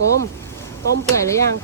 กลมต้มเปื่อยหรือยัง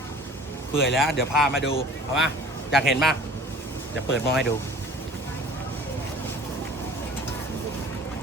เปื่อยแล้ว เดี๋ยวพามาดูเอามาอยากเห็นป่ะจะเปิดม้อให้ดู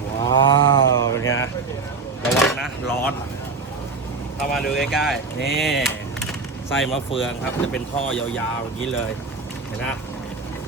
ว้าวเป็นไงระวังนะ ร้อนเข้ามาดูใกล้ๆนี่ไส้มะเฟืองครับ จะเป็นท่อยาวๆอย่างนี้เลยเห็นนะ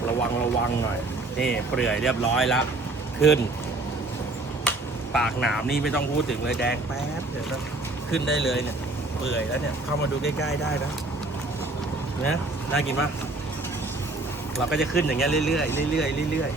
ระวังระวังหน่อยนี่เปลือยเรียบร้อยแล้วขึ้น ปากหนามนี่ไม่ต้องพูดถึงเลยแดงแป๊บเดี๋ยวนะขึ้นได้เลยเนี่ย เปื่อยแล้วเนี่ยเข้ามาดูใกล้ๆได้นะนะน่ากินปะเราก็จะขึ้นอย่างเงี้ยเรื่อยๆเรื่อยๆเรื่อย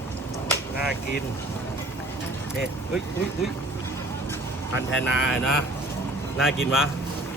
ๆน่ากินนี่อุ้ยอุ้ยอุ้ยพันแทนานะน่ากินปะ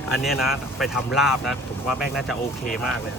อันเนี้ยนะ ไปทำลาบนะผมว่าแม่งน่าจะโอเคมากเลย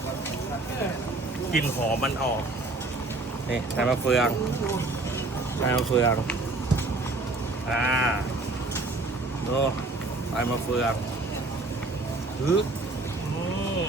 กลิ่นหอมมันออกนี่ใส่มะเฟืองใส่มะเฟือง อ่าดู ใส่มะเฟืองฮึอืม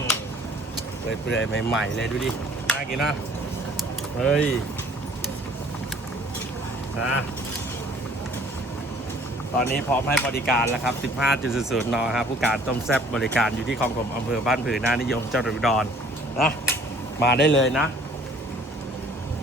เปื่อยๆใหม่ๆเลยดูดิ น่ากินนะ เฮ้ยนะตอนนี้พร้อมให้บริการแล้วครับ 15.00นครับผู้การต้มแซ่บบริการอยู่ที่คลองผมอำเภอบ้านผือหน้านิยมจังหวัดอุดรนะ มาได้เลยนะ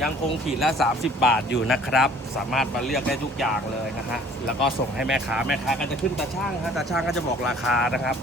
ยังคงขีดละ 30 บาทอยู่นะครับ สามารถมาเลือกได้ทุกอย่างเลยนะฮะแล้วก็ส่งให้แม่ค้าแม่ค้าก็จะขึ้นตาช่างฮะตาช่างก็จะบอกราคานะครับ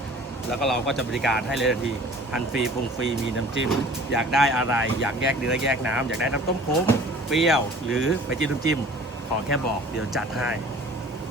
แล้วก็เราก็จะบริการให้เลยทันทีทันฟรีปรุงฟรีมีน้ำจิ้ม อยากได้อะไร อยากแยกเนื้อแยกน้ำอยากได้น้ำต้มโค้งเปรี้ยว หรือไปจิ้มน้ำจิ้ม ขอแค่บอกเดี๋ยวจัดให้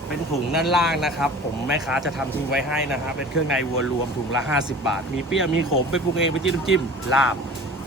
เป็นถุงด้านล่างนะครับ ผมแม่ค้าจะทำทิ้งไว้ให้นะครับเป็นเครื่องในวัวรวมถุงละ 50 บาท มีเปรี้ยวมีขมไปปรุงเองไปจิ้มจิ้มลาบ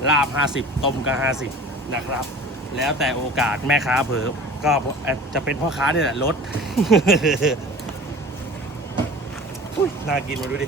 ลาบ 50 ต้มก็50 นะครับ แล้วแต่โอกาสแม่ค้าเผลอก็จะเป็นพ่อค้าเนี่ยแหละลดอุ้ยน่ากินมาดูดิ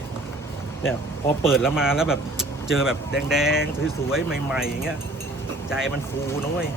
เนี่ย พอเปิดแล้วมาแล้วแบบเจอแบบแดงๆสวยๆใหม่ๆอย่างเงี้ย ใจมันฟูนะเว้ย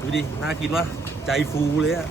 ดูดิ น่ากินวะใจฟูเลยอะ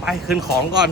ไปขึ้นของก่อน